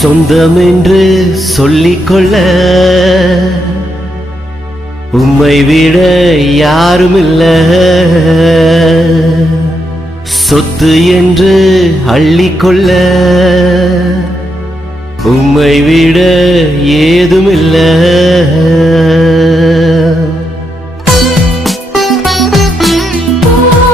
சொந்தம் என்று சொல்லிக்கொள்ள உம்மை விட யாரும் இல்ல சொத்து என்று அள்ளிக்கொள்ள உம்மை விட ஏதுமில்லை.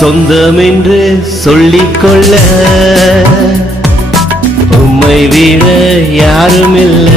சொந்தம் என்று சொல்லிக்கொள்ள உம்மை விட யாருமில்ல.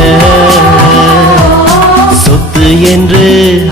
சொத்து என்று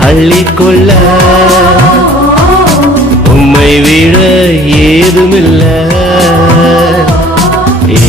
அள்ளிக்கொள்ள உம்மை விட ஏதுமில்ல.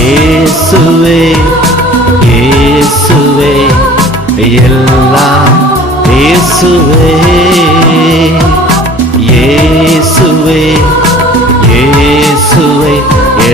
ஏசுவே ஏசுவே எல்லாம் இயேசுவே. இயேசுவே இயேசுவே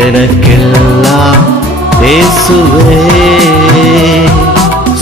எனக்கெல்லாம் இயேசுவே.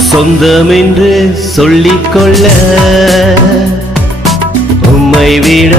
சொந்தம் என்று சொல்லிக்கொள்ள உம்மை விட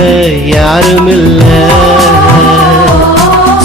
யாருமில்ல.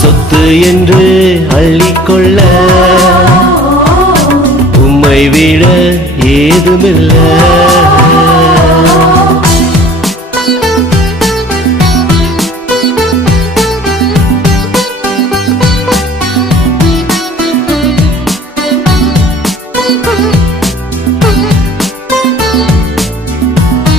சொத்து என்று அள்ளிக்கொள்ள உம்மை விட ஏதுமில்லை.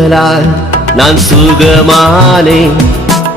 தழும்புகளால் நான் சுகமானே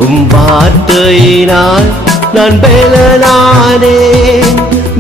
உம் வார்த்தையினால் நான் பெலனானே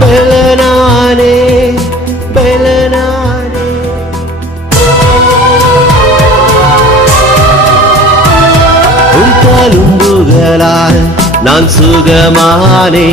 பெலனானே பெலனானே. உம் தழும்புகளால் நான் சுகமானே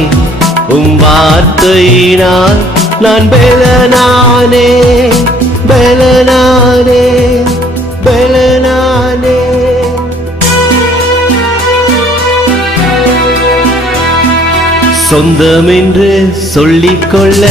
உம் வார்த்தையினால் நான் பெலனானே பெலனானே. சொந்தம் என்று சொல்லிக்கொள்ள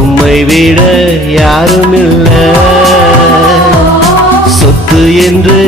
உம்மை விட யாரும் இல்ல சொத்து என்று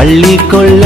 அள்ளிக்கொள்ள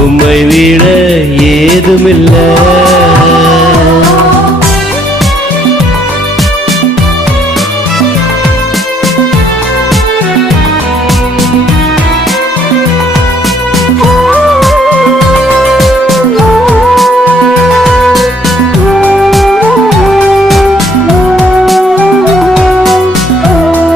உம்மை விட ஏதுமில்லை.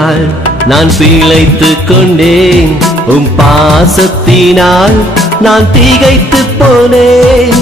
நாள் நான் பிழைத்துக் கொண்டேன். உம் பாசத்தினால் நான் திகைத்து போனேன்.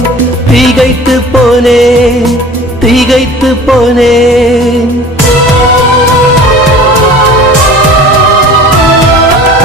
திகைத்து போனேன். திகைத்து போனேன்.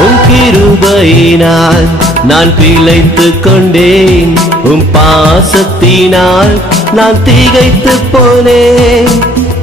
உம் கிருபையினால் நான் பிழைத்துக் கொண்டேன். உம் பாசத்தினால் நான் திகைத்து போனேன்.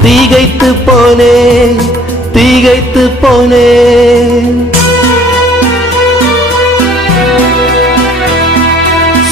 திகைத்து போனேன். திகைத்து போனேன்.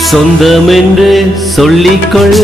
சொந்தமென்று சொல்லிக்கொள்ள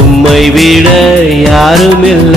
உம்மை விட யாரும் இல்ல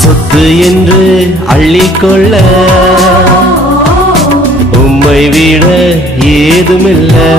சொத்து என்று அள்ளிக்கொள்ள உம்மை விட ஏதுமில்லை.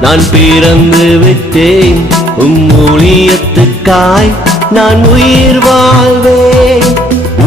நான் பிறந்து விட்டேன். உம் ஊழியத்துக்காய் நான் உயிர் வாழ்வேன்.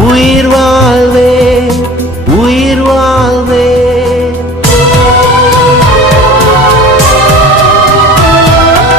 உயிர் வாழ்வேன். உயிர் வாழ்வேன்.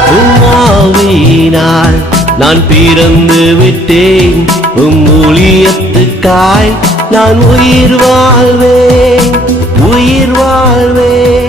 உம்மாவினால் நான் பிறந்து விட்டேன். உம் ஊழியத்துக்காய் நான் உயிர் வாழ்வேன். உயிர் வாழ்வேன்.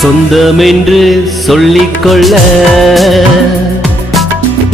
சொந்தம் என்று சொல்லிக்கொள்ள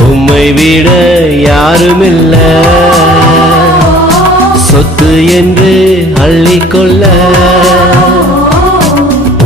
உம்மை விட யாருமில்ல. சொத்து என்று அள்ளிக்கொள்ள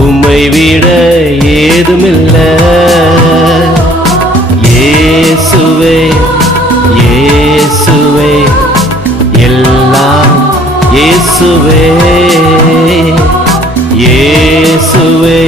உம்மை விட ஏதுமில்ல. ஏசுவே இயேசுவே எல்லாம் இயேசுவே இயேசுவே இயேசுவே.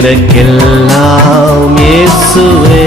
எனக்கெல்லாம் இயேசுவே.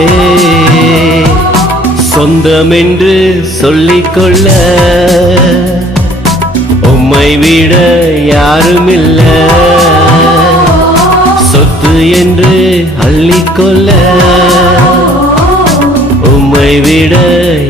சொந்தம் என்று சொல்லிக்கொள்ள உம்மை விட யாருமில்ல. சொத்து என்று அள்ளிக்கொள்ள உம்மை விட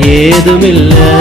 ஏதுமில்லை.